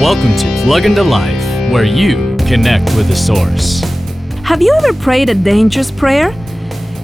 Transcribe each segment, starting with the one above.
Welcome to Plug into Life, where you connect with the source. Have you ever prayed a dangerous prayer?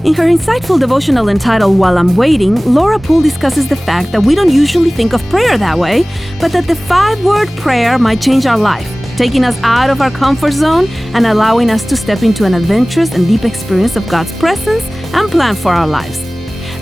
In her insightful devotional entitled While I'm Waiting, Laura Poole discusses the fact that we don't usually think of prayer that way, but that the five word prayer might change our life, taking us out of our comfort zone and allowing us to step into an adventurous and deep experience of God's presence and plan for our lives.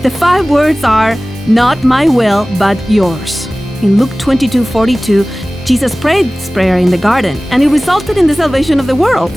The five words are, Not my will, but yours. In Luke 22 42, Jesus prayed this prayer in the garden, and it resulted in the salvation of the world.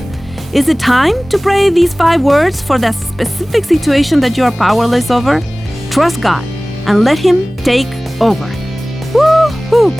Is it time to pray these five words for that specific situation that you are powerless over? Trust God and let Him take over. Woo-hoo!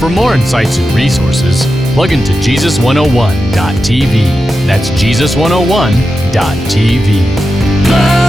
For more insights and resources, plug into Jesus101.tv. That's Jesus101.tv.